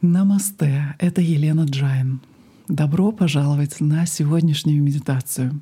Намасте, это Елена Джайн. Добро пожаловать на сегодняшнюю медитацию.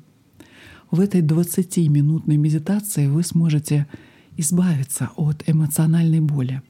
В этой 20-минутной медитации вы сможете избавиться от эмоциональной боли,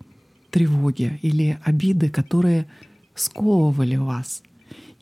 тревоги или обиды, которые сковывали вас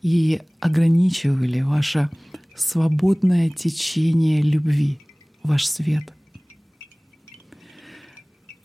и ограничивали ваше свободное течение любви, ваш свет.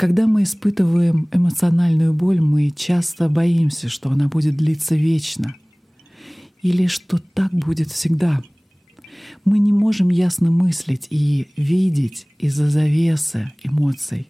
Когда мы испытываем эмоциональную боль, мы часто боимся, что она будет длиться вечно или что так будет всегда. Мы не можем ясно мыслить и видеть из-за завесы эмоций.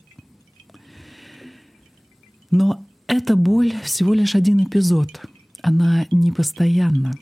Но эта боль всего лишь один эпизод. Она не постоянна.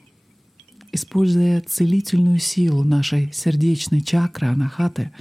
Используя целительную силу нашей сердечной чакры анахаты,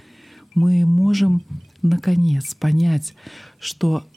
мы можем наконец понять, что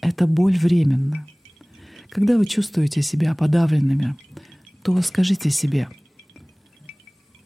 эта боль временна. Когда вы чувствуете себя подавленными, то скажите себе,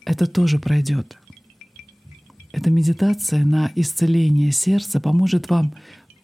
это тоже пройдет. Эта медитация на исцеление сердца поможет вам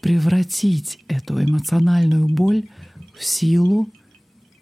превратить эту эмоциональную боль в силу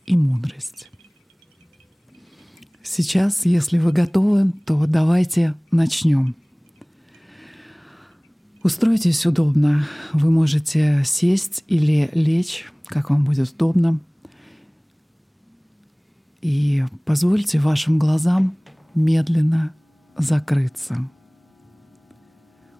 и мудрость. Сейчас, если вы готовы, то давайте начнем. Устройтесь удобно. Вы можете сесть или лечь, как вам будет удобно. И позвольте вашим глазам медленно закрыться.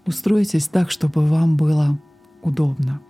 Устройтесь так, чтобы вам было удобно.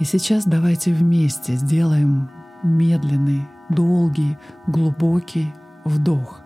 И сейчас давайте вместе сделаем медленный, долгий, глубокий вдох.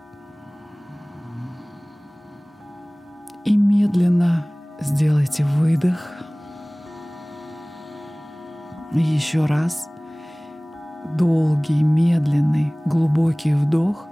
Медленно сделайте выдох. И еще раз долгий, медленный, глубокий вдох.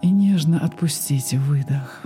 И нежно отпустите выдох.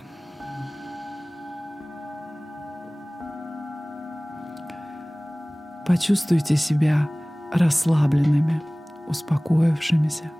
Почувствуйте себя расслабленными, успокоившимися.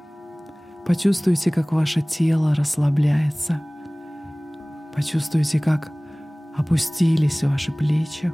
Почувствуйте, как ваше тело расслабляется – Почувствуйте, как опустились ваши плечи.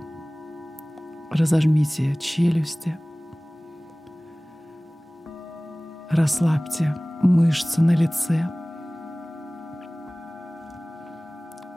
Разожмите челюсти. Расслабьте мышцы на лице.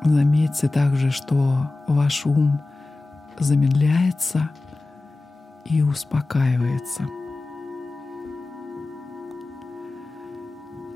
Заметьте также, что ваш ум замедляется и успокаивается.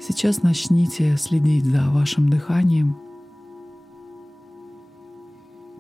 Сейчас начните следить за вашим дыханием –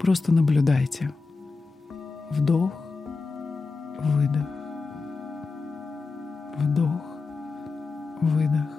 Просто наблюдайте. Вдох, выдох. Вдох, выдох.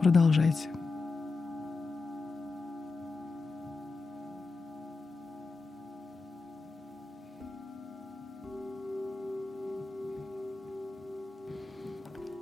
Продолжайте.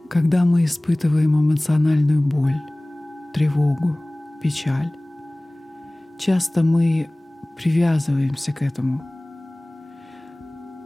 Когда мы испытываем эмоциональную боль, тревогу, печаль, часто мы привязываемся к этому.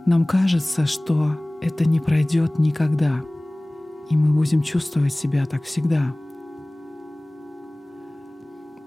Нам кажется, что это не пройдет никогда, и мы будем чувствовать себя так всегда.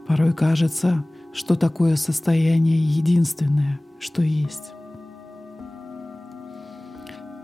Порой кажется, что такое состояние единственное, что есть.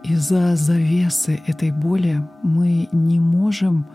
Из-за завесы этой боли мы не можем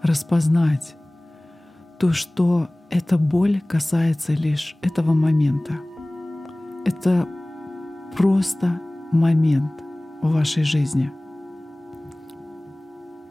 распознать то, что эта боль касается лишь этого момента. Это просто момент в вашей жизни.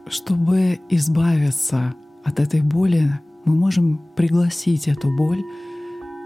Чтобы избавиться от этой боли, мы можем пригласить эту боль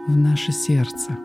в наше сердце.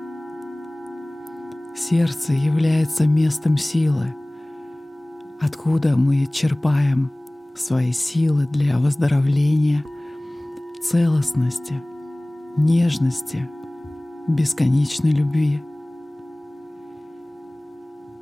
Сердце является местом силы, откуда мы черпаем свои силы для выздоровления, целостности – нежности, бесконечной любви.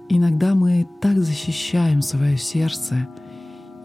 Иногда мы так защищаем свое сердце,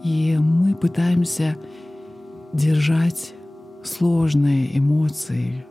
и мы пытаемся держать сложные эмоции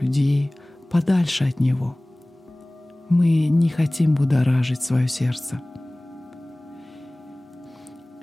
людей подальше от него. Мы не хотим будоражить свое сердце.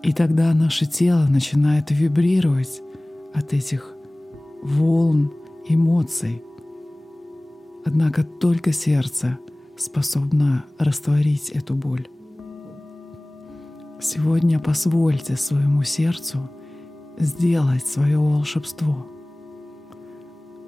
И тогда наше тело начинает вибрировать от этих волн эмоций. Однако только сердце способна растворить эту боль. Сегодня позвольте своему сердцу сделать свое волшебство,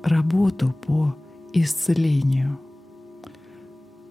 работу по исцелению,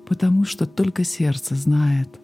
потому что только сердце знает,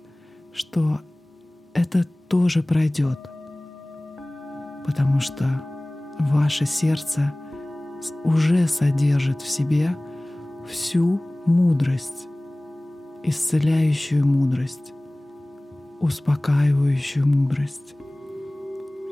что это тоже пройдет, потому что ваше сердце уже содержит в себе всю мудрость, исцеляющую мудрость, успокаивающую мудрость,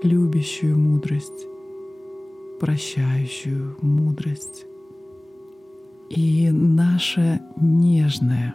любящую мудрость, прощающую мудрость. И наше нежное,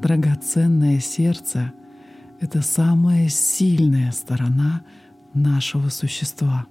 драгоценное сердце — это самая сильная сторона нашего существа,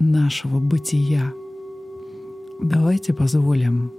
нашего бытия. Давайте позволим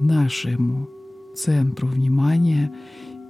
нашему центру внимания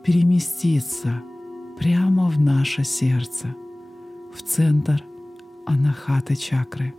переместиться прямо в наше сердце, в центр анахаты чакры,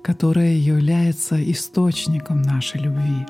которая является источником нашей любви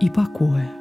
и покоя.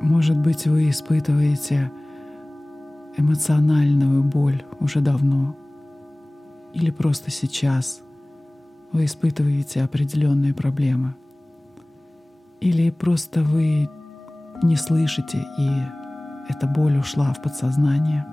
Может быть, вы испытываете эмоциональную боль уже давно, или просто сейчас вы испытываете определенные проблемы, или просто вы не слышите, и эта боль ушла в подсознание.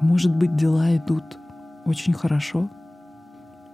Может быть, дела идут очень хорошо,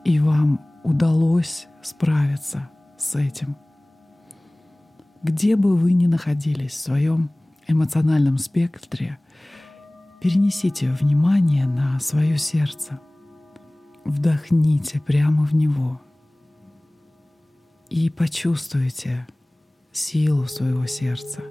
и вам удалось справиться с этим. Где бы вы ни находились в своем эмоциональном спектре, перенесите внимание на свое сердце. Вдохните прямо в него и почувствуйте силу своего сердца.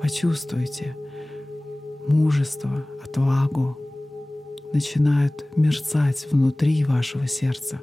Почувствуйте мужество, отвагу начинают мерцать внутри вашего сердца.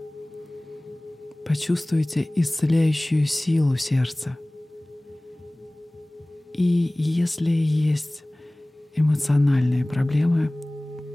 Почувствуйте исцеляющую силу сердца. И если есть эмоциональные проблемы,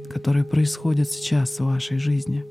которые происходят сейчас в вашей жизни,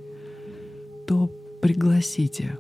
то пригласите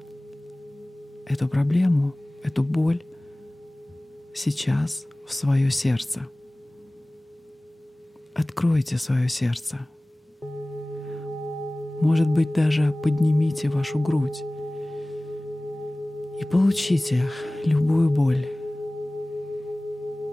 эту проблему, эту боль сейчас в свое сердце. Откройте свое сердце. Может быть, даже поднимите вашу грудь и получите любую боль,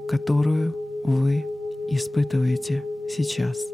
которую вы испытываете сейчас,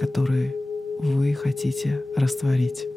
которую вы хотите растворить.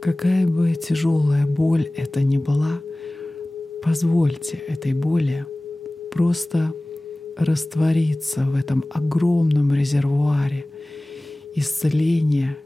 Какая бы тяжелая боль это ни была, позвольте этой боли просто раствориться в этом огромном резервуаре исцеления,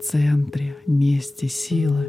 центре, месте силы.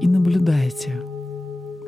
И наблюдайте,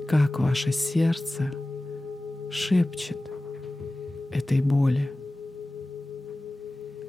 как ваше сердце шепчет этой боли.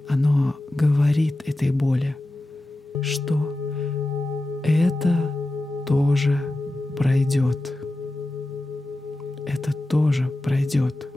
Оно говорит этой боли — что это тоже пройдет. Это тоже пройдет.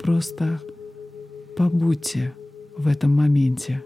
Просто побудьте в этом моменте.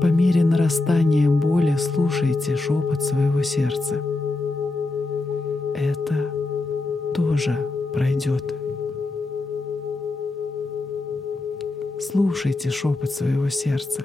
По мере нарастания боли слушайте шепот своего сердца. Это тоже пройдет. Слушайте шепот своего сердца.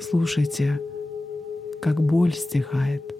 Слушайте, как боль стихает.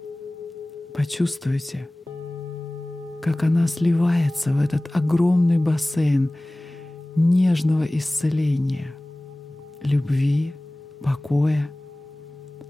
Почувствуйте, как она сливается в этот огромный бассейн нежного исцеления, любви, покоя,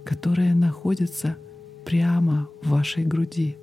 которая находится прямо в вашей груди,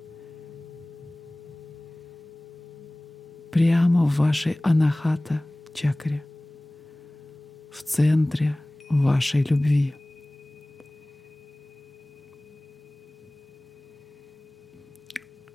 прямо в вашей анахата чакре в центре вашей любви.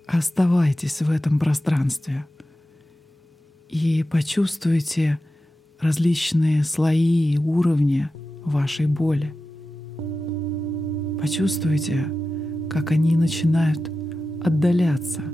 Оставайтесь в этом пространстве и почувствуйте различные слои и уровни вашей боли. Почувствуйте, как они начинают отдаляться.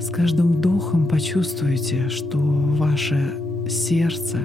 С каждым вдохом почувствуйте, что ваше сердце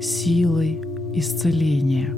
силой исцеления,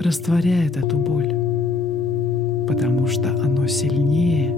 растворяет эту боль, потому что оно сильнее,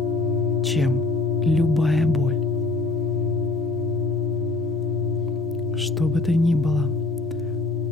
чем любая боль. Что бы то ни было,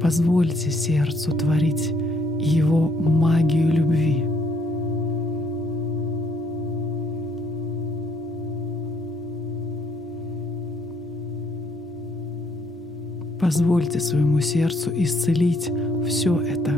позвольте сердцу творить его магию любви — Позвольте своему сердцу исцелить все это,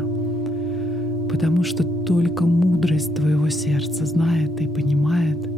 потому что только мудрость твоего сердца знает и понимает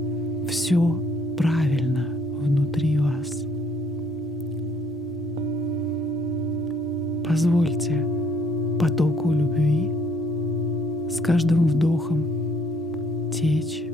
все правильно внутри вас. Позвольте потоку любви с каждым вдохом течь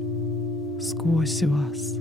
сквозь вас.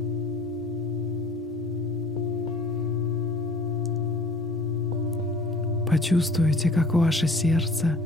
Почувствуйте, как ваше сердце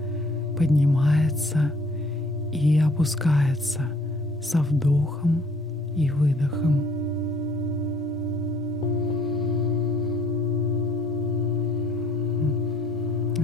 поднимается и опускается со вдохом и выдохом.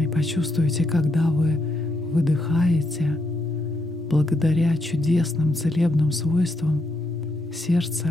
И почувствуйте, когда вы выдыхаете, благодаря чудесным целебным свойствам, сердце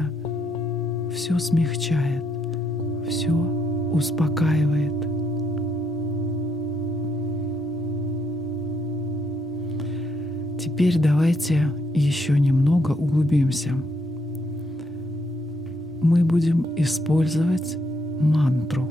все смягчает, все успокаивает. Теперь давайте еще немного углубимся. Мы будем использовать мантру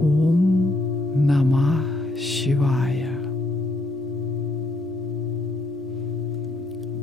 Ом Нама Шивая.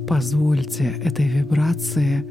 Позвольте этой вибрации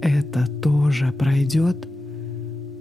это тоже пройдет,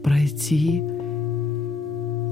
пройти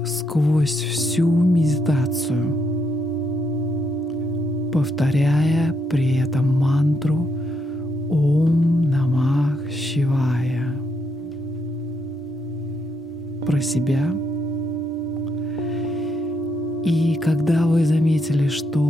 сквозь всю медитацию повторяя при этом мантру Ом Намах Шивая про себя. И когда вы заметили, что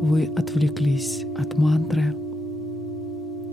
вы отвлеклись от мантры,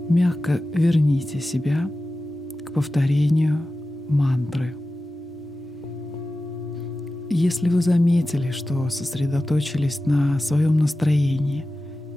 мягко верните себя к повторению мантры. Если вы заметили, что сосредоточились на своем настроении,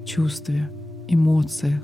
чувстве, эмоциях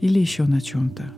или еще на чем-то,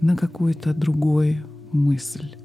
на какую-то другую мысль,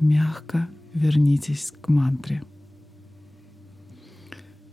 мягко вернитесь к мантре.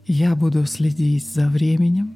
Я буду следить за временем.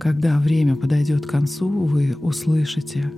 Когда время подойдет к концу, вы услышите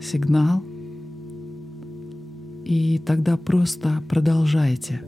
сигнал — и тогда просто продолжайте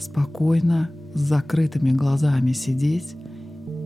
спокойно с закрытыми глазами сидеть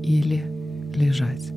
или лежать.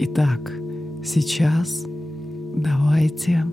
Итак, сейчас давайте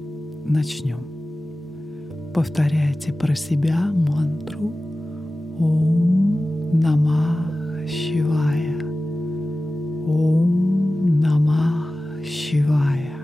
начнем. Повторяйте про себя мантру Ом Нама Шивая. Ом Нама Шивая.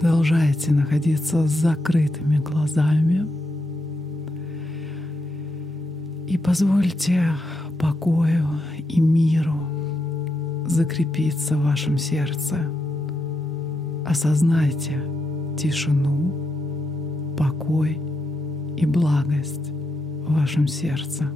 Продолжайте находиться с закрытыми глазами. И позвольте покою и миру закрепиться в вашем сердце. Осознайте тишину, покой и благость в вашем сердце.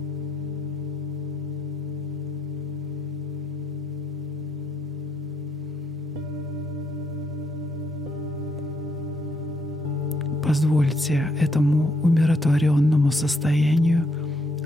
Позвольте этому умиротворенному состоянию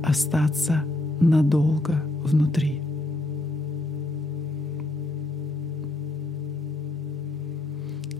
остаться надолго внутри.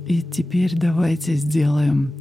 И теперь давайте сделаем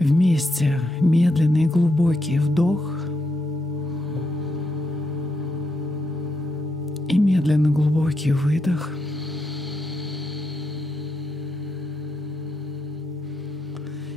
вместе медленный глубокий вдох и медленно глубокий выдох.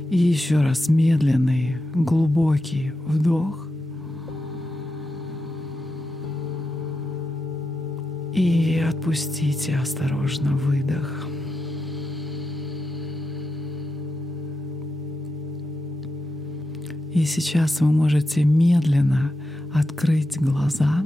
И еще раз медленный глубокий вдох. И отпустите осторожно выдох. И сейчас вы можете медленно открыть глаза,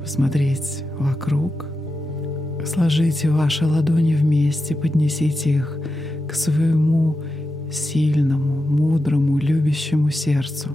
посмотреть вокруг, сложите ваши ладони вместе, поднесите их к своему сильному, мудрому, любящему сердцу.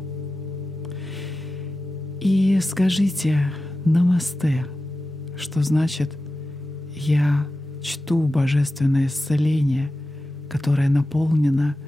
И скажите «Намасте», что значит «Я чту божественное исцеление, которое наполнено –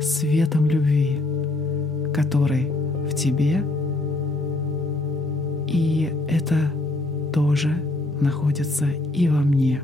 светом любви, который в тебе, и это тоже находится и во мне.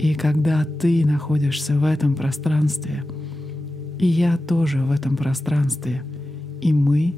И когда ты находишься в этом пространстве, и я тоже в этом пространстве, и мы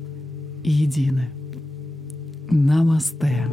едины. Намасте.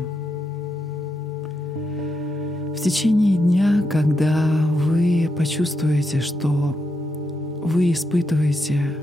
В течение дня, когда вы почувствуете, что вы испытываете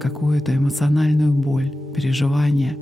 какую-то эмоциональную боль, переживание,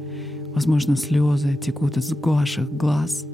возможно, слезы текут из ваших глаз,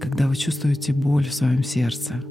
когда вы чувствуете боль в своем сердце,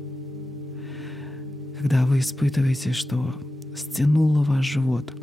когда вы испытываете, что стянуло ваш живот,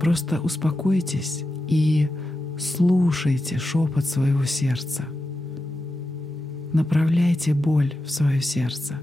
просто успокойтесь и слушайте шепот своего сердца. Направляйте боль в свое сердце.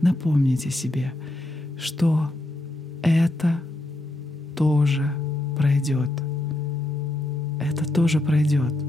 Напомните себе, что это тоже пройдет. Это тоже пройдет.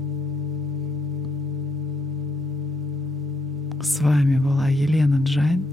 С вами была Елена Джайн.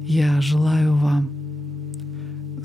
Я желаю вам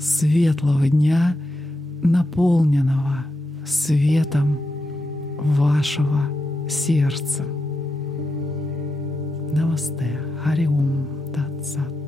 светлого дня, наполненного светом вашего сердца. Om Tat Sat.